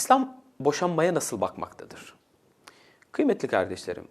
İslam boşanmaya nasıl bakmaktadır? Kıymetli kardeşlerim,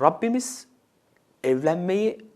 Rabbimiz evlenmeyi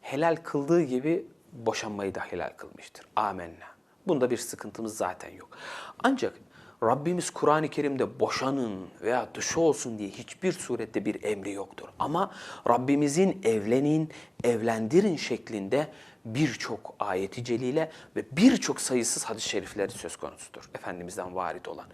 helal kıldığı gibi boşanmayı da helal kılmıştır. Amenna. Bunda bir sıkıntımız zaten yok. Ancak Rabbimiz Kur'an-ı Kerim'de boşanın veya dışı olsun diye hiçbir surette bir emri yoktur. Ama Rabbimizin evlenin, evlendirin şeklinde birçok ayeti celile ve birçok sayısız hadis-i şerifleri söz konusudur. Efendimiz'den varit olan.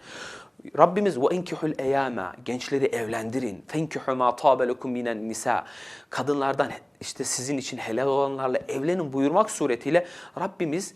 Rabbimiz ve enkihul eyama gençleri evlendirin. Fenkihu ma tabe lekum minen nisa. Kadınlardan işte sizin için helal olanlarla evlenin buyurmak suretiyle Rabbimiz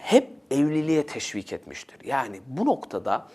hep evliliğe teşvik etmiştir. Yani bu noktada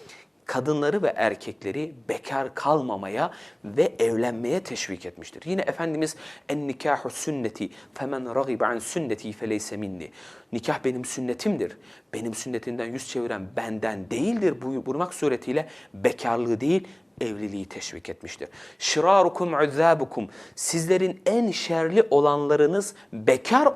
kadınları ve erkekleri bekar kalmamaya ve evlenmeye teşvik etmiştir. Yine Efendimiz en nikahu sünneti femen ragibe an sünneti feleyse minni. Nikah benim sünnetimdir. Benim sünnetimden yüz çeviren benden değildir buyurmak suretiyle bekarlığı değil evliliği teşvik etmiştir. Şirarukum uzzabukum sizlerin en şerli olanlarınız bekar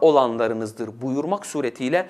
olanlarınızdır buyurmak suretiyle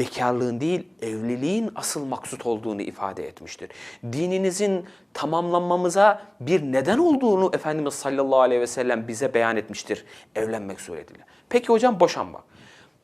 bekarlığın değil evliliğin asıl maksut olduğunu ifade etmiştir. Dininizin tamamlanmamıza bir neden olduğunu Efendimiz sallallahu aleyhi ve sellem bize beyan etmiştir evlenmek suretiyle. Peki hocam boşanmak.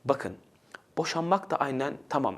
Bakın boşanmak da aynen tamam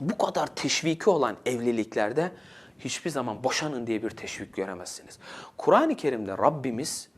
bu kadar teşviki olan evliliklerde hiçbir zaman boşanın diye bir teşvik göremezsiniz. Kur'an-ı Kerim'de Rabbimiz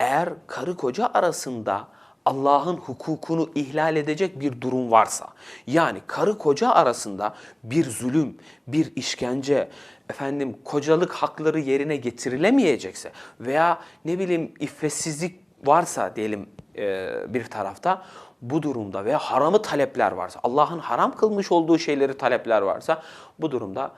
eğer karı koca arasında Allah'ın hukukunu ihlal edecek bir durum varsa, yani karı koca arasında bir zulüm, bir işkence, efendim kocalık hakları yerine getirilemeyecekse veya ne bileyim iffetsizlik varsa diyelim e, bir tarafta bu durumda veya haramı talepler varsa, Allah'ın haram kılmış olduğu şeyleri talepler varsa bu durumda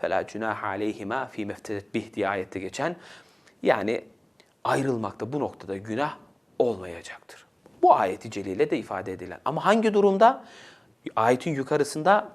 fela cunah aleyhima fi meftedet bih diye ayette geçen yani ayrılmakta bu noktada günah olmayacaktır. Bu ayeti celile de ifade edilen. Ama hangi durumda? Ayetin yukarısında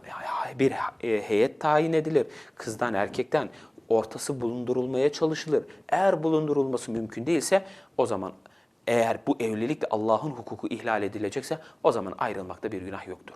bir e, heyet tayin edilir. Kızdan, erkekten ortası bulundurulmaya çalışılır. Eğer bulundurulması mümkün değilse o zaman eğer bu evlilikle Allah'ın hukuku ihlal edilecekse o zaman ayrılmakta bir günah yoktur.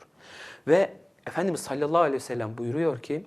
Ve Efendimiz sallallahu aleyhi ve sellem buyuruyor ki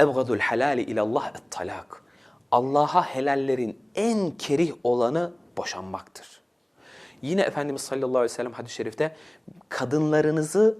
Ebgadul halali ilallah et talak. Allah'a helallerin en kerih olanı boşanmaktır. Yine Efendimiz sallallahu aleyhi ve sellem hadis-i şerifte kadınlarınızı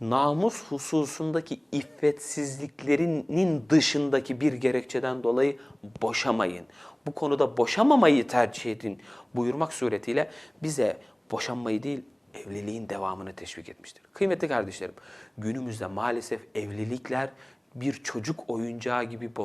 namus hususundaki iffetsizliklerinin dışındaki bir gerekçeden dolayı boşamayın. Bu konuda boşamamayı tercih edin buyurmak suretiyle bize boşanmayı değil evliliğin devamını teşvik etmiştir. Kıymetli kardeşlerim, günümüzde maalesef evlilikler bir çocuk oyuncağı gibi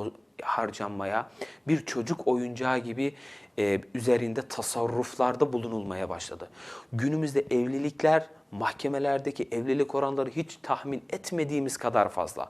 harcanmaya, bir çocuk oyuncağı gibi e, üzerinde tasarruflarda bulunulmaya başladı. Günümüzde evlilikler, mahkemelerdeki evlilik oranları hiç tahmin etmediğimiz kadar fazla.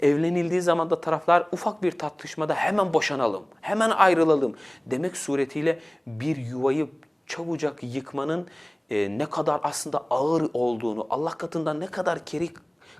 Evlenildiği zaman da taraflar ufak bir tartışmada hemen boşanalım, hemen ayrılalım demek suretiyle bir yuvayı çabucak yıkmanın e, ne kadar aslında ağır olduğunu, Allah katında ne kadar keri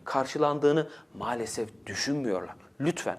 karşılandığını maalesef düşünmüyorlar. Lütfen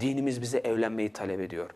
dinimiz bize evlenmeyi talep ediyor.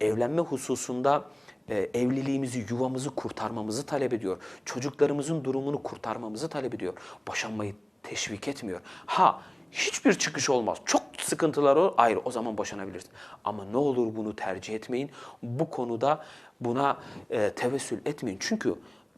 Evlenme hususunda e, evliliğimizi, yuvamızı kurtarmamızı talep ediyor. Çocuklarımızın durumunu kurtarmamızı talep ediyor. Boşanmayı teşvik etmiyor. Ha hiçbir çıkış olmaz. Çok sıkıntılar olur. Ayrı o zaman boşanabiliriz. Ama ne olur bunu tercih etmeyin. Bu konuda buna e, tevessül etmeyin. Çünkü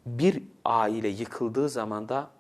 bir aile yıkıldığı zaman da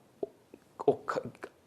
o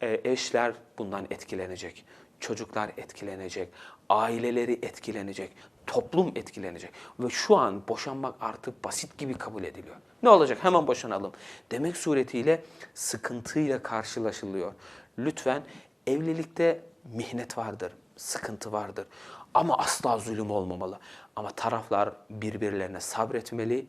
e, eşler bundan etkilenecek. Çocuklar etkilenecek. Aileleri etkilenecek. Toplum etkilenecek. Ve şu an boşanmak artık basit gibi kabul ediliyor. Ne olacak? Hemen boşanalım. Demek suretiyle sıkıntıyla karşılaşılıyor. Lütfen evlilikte mihnet vardır, sıkıntı vardır. Ama asla zulüm olmamalı. Ama taraflar birbirlerine sabretmeli,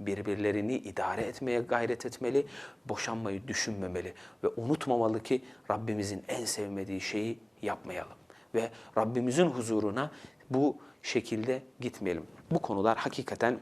birbirlerini idare etmeye gayret etmeli, boşanmayı düşünmemeli ve unutmamalı ki Rabbimizin en sevmediği şeyi yapmayalım ve Rabbimizin huzuruna bu şekilde gitmeyelim. Bu konular hakikaten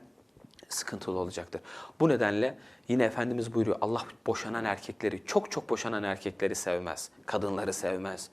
sıkıntılı olacaktır. Bu nedenle yine Efendimiz buyuruyor Allah boşanan erkekleri, çok çok boşanan erkekleri sevmez, kadınları sevmez.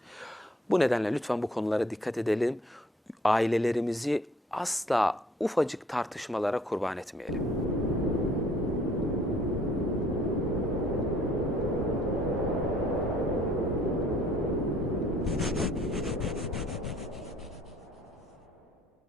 Bu nedenle lütfen bu konulara dikkat edelim. Ailelerimizi asla ufacık tartışmalara kurban etmeyelim.